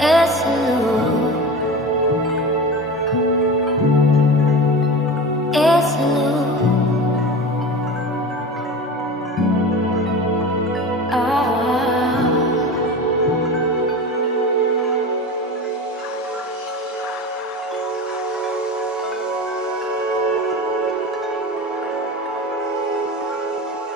It's